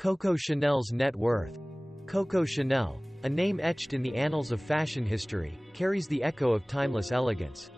Coco Chanel's net worth. Coco Chanel, a name etched in the annals of fashion history, carries the echo of timeless elegance.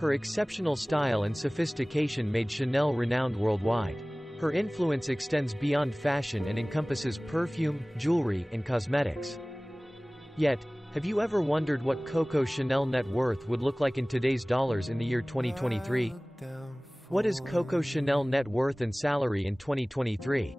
Her exceptional style and sophistication made Chanel renowned worldwide. Her influence extends beyond fashion and encompasses perfume, jewelry, and cosmetics. Yet, have you ever wondered what Coco Chanel net worth would look like in today's dollars in the year 2023? What is Coco Chanel net worth and salary in 2023?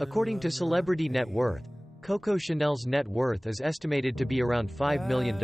According to Celebrity Net Worth, Coco Chanel's net worth is estimated to be around $5 million.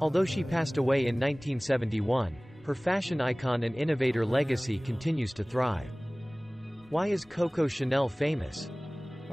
Although she passed away in 1971, her fashion icon and innovator legacy continues to thrive. Why is Coco Chanel famous?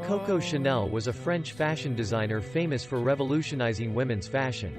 Coco Chanel was a French fashion designer famous for revolutionizing women's fashion.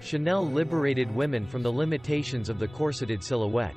Chanel liberated women from the limitations of the corseted silhouette.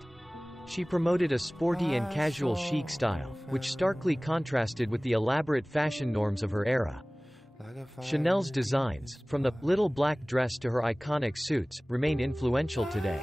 She promoted a sporty and casual chic style, which starkly contrasted with the elaborate fashion norms of her era. Chanel's designs, from the little black dress to her iconic suits, remain influential today.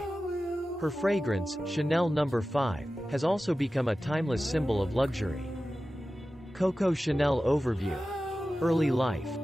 Her fragrance, Chanel No. 5, has also become a timeless symbol of luxury. Coco Chanel Overview. Early life.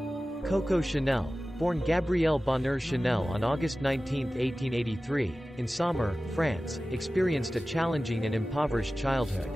Coco Chanel, born Gabrielle Bonheur Chanel on August 19, 1883, in Saumur, France, experienced a challenging and impoverished childhood.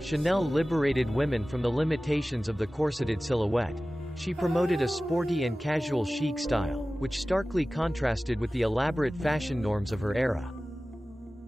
Chanel liberated women from the limitations of the corseted silhouette. She promoted a sporty and casual chic style, which starkly contrasted with the elaborate fashion norms of her era.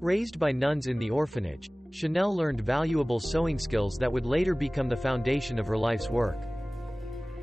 Raised by nuns in the orphanage, Chanel learned valuable sewing skills that would later become the foundation of her life's work.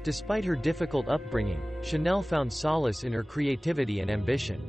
Despite her difficult upbringing, Chanel found solace in her creativity and ambition.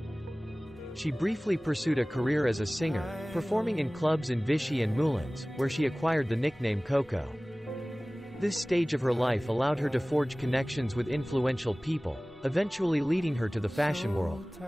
She briefly pursued a career as a singer, performing in clubs in Vichy and Moulins, where she acquired the nickname Coco. This stage of her life allowed her to forge connections with influential people, eventually leading her to the fashion world.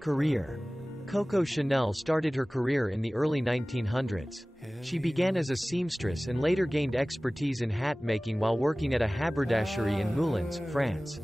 Career Coco Chanel started her career in the early 1900s. She began as a seamstress and later gained expertise in hat making while working at a haberdashery in Moulins, France.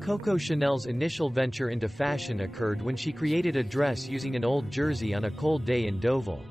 Coco Chanel's initial venture into fashion occurred when she created a dress using an old jersey on a cold day in Deauville.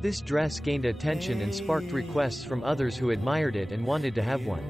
This dress gained attention and sparked requests from others who admired it and wanted to have one.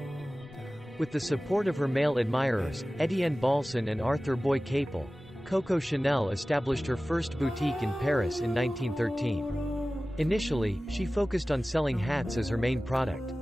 With the support of her male admirers, Etienne Balsan and Arthur Boy Capel, Coco Chanel established her first boutique in Paris in 1913. Initially, she focused on selling hats as her main product.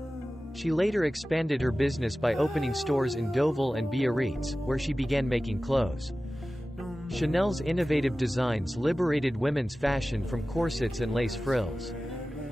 She later expanded her business by opening stores in Deauville and Biarritz, where she began making clothes. Chanel's innovative designs liberated women's fashion from corsets and lace frills.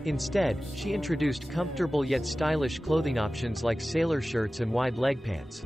Instead, she introduced comfortable yet stylish clothing options like sailor shirts and wide leg pants.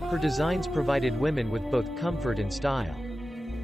Her designs provided women with both comfort and style.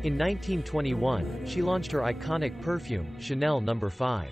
In 1921, she launched her iconic perfume, Chanel No. 5.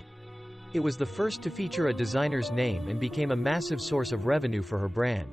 It was the first to feature a designer's name and became a massive source of revenue for her brand.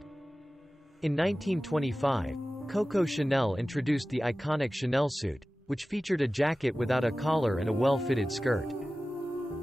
In 1925, Coco Chanel introduced the iconic Chanel suit, which featured a jacket without a collar and a well-fitted skirt.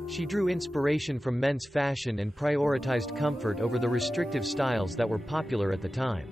She drew inspiration from men's fashion and prioritized comfort over the restrictive styles that were popular at the time.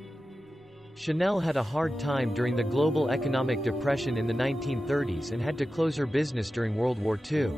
Chanel had a hard time during the global economic depression in the 1930s and had to close her business during World War II.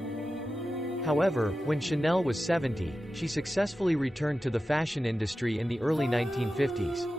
However, when Chanel was 70, she successfully returned to the fashion industry in the early 1950s.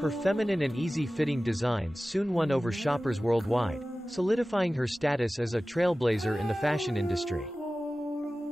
Her feminine and easy-fitting designs soon won over shoppers worldwide, solidifying her status as a trailblazer in the fashion industry.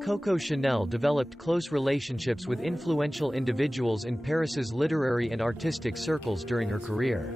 Coco Chanel developed close relationships with influential individuals in Paris's literary and artistic circles during her career.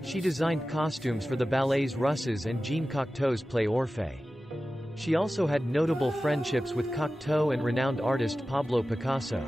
She designed costumes for the ballets Russes and Jean Cocteau's play Orphée. She also had notable friendships with Cocteau and renowned artist Pablo Picasso.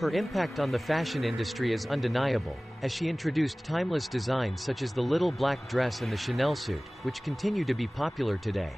Her impact on the fashion industry is undeniable, as she introduced timeless designs such as the little black dress and the Chanel suit, which continue to be popular today.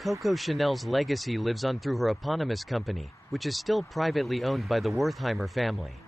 Coco Chanel's legacy lives on through her eponymous company, which is still privately owned by the Wertheimer family.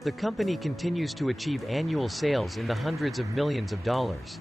The company continues to achieve annual sales in the hundreds of millions of dollars.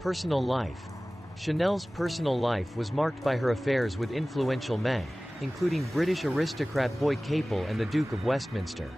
Personal life Chanel's personal life was marked by her affairs with influential men, including British aristocrat Boy Capel and the Duke of Westminster.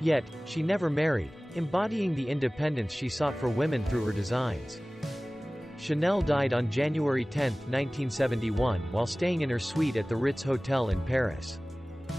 Yet, she never married, embodying the independence she sought for women through her designs. Chanel died on January 10, 1971 while staying in her suite at the Ritz Hotel in Paris.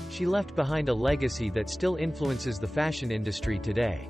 She left behind a legacy that still influences the fashion industry today.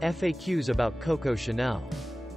FAQs about Coco Chanel.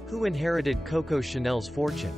Who inherited Coco Chanel's fortune?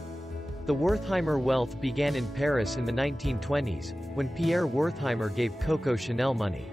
The Wertheimer wealth began in Paris in the 1920s, when Pierre Wertheimer gave Coco Chanel money.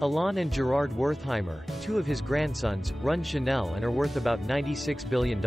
Alain and Gerard Wertheimer, two of his grandsons, run Chanel and are worth about $96 billion.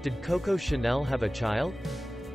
Did Coco Chanel have a child?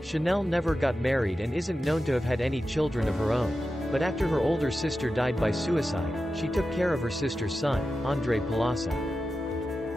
Chanel never got married and isn't known to have had any children of her own. But after her older sister died by suicide, she took care of her sister's son, André Palazzo.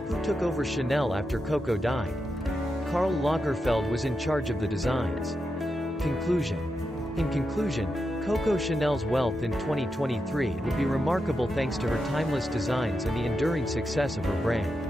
Who took over Chanel after Coco died? Karl Lagerfeld was in charge of the designs. Conclusion. In conclusion, Coco Chanel's wealth in 2023 would be remarkable thanks to her timeless designs and the enduring success of her brand.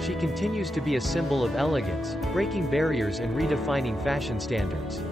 She continues to be a symbol of elegance, breaking barriers and redefining fashion standards.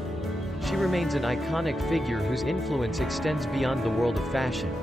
She remains an iconic figure whose influence extends beyond the world of fashion.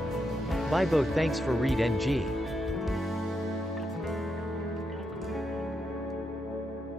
Byboe thanks for read NG.